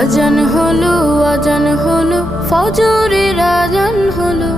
আজান হলো আজান হলো, ফজরের আজান হলো।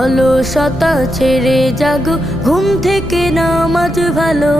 অলসতা ছেড়ে জাগো, ঘুম থেকে নামাজ ভালো।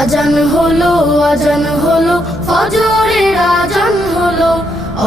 আজান হলো আজান হলো, ফজরের আজান হলো।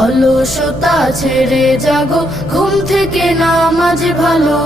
অলসতা ছেড়ে জাগো, ঘুম থেকে নামাজ ভালো।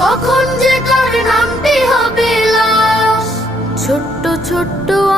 কখন যে তার নামটি হবে ছোট্ট ছোট্ট